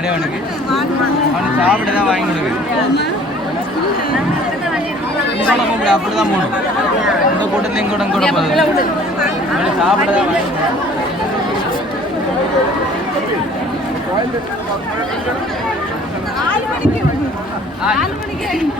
கொடுங்க அவனுக்கு அவனுக்கு சாப்பிட்டு தான் வாங்கி கொடுங்க கூப்பிடு அப்படிதான் போகணும் இந்த கூட்டத்தில் இங்கூட கூட போகுது அவனுக்கு சாப்பிட தான்.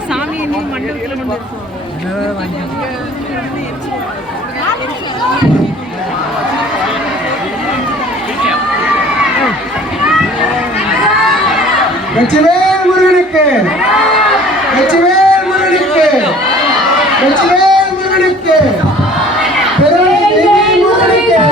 சாமி மண்டபத்தில் கொண்டு இருக்கோம் வெற்றிவேல் முருகனுக்கு. வெற்றிவேல் முருகனுக்கு. வெற்றிவேல் முருகனுக்கு. பெருவேல் முருகனுக்கு.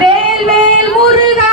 வேல் வேல் முருகா.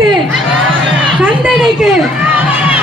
கடப்பனுக்கு கந்தனுக்கு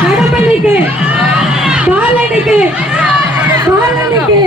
கடப்பனுக்கு பாலனுக்கு பாலனுக்கு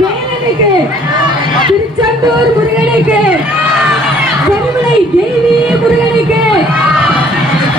வேலனுக்கு திருச்செந்தூர் முருகனுக்கு பெருமலை தேவி முருகனுக்கு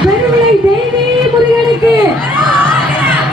பெருமலை தேவி முருகனுக்கு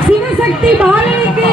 சிவசக்தி பாலனுக்கு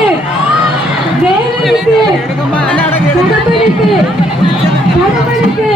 வேலனுக்கு கடம்பனுக்கு கடம்பனுக்கு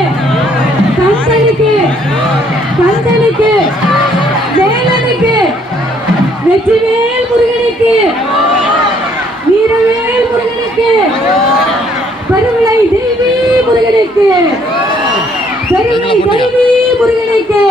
கந்தனுக்கு கந்தனுக்கு வேலனுக்கு வெற்றிவேல் முருகனுக்கு வீரவேல் முருகனுக்கு பெருமலை தேவி முருகனுக்கு பெருமலை தேவி முருகனுக்கு.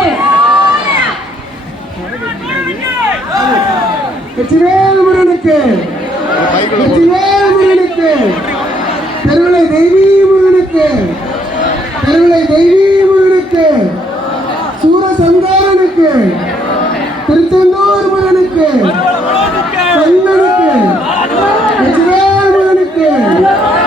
வெற்றிவேல் முருகனுக்கு வெற்றிவேல் முருகனுக்கு பெருவிளை தெய்வீ முருகனுக்கு பெருவிளை தெய்வீ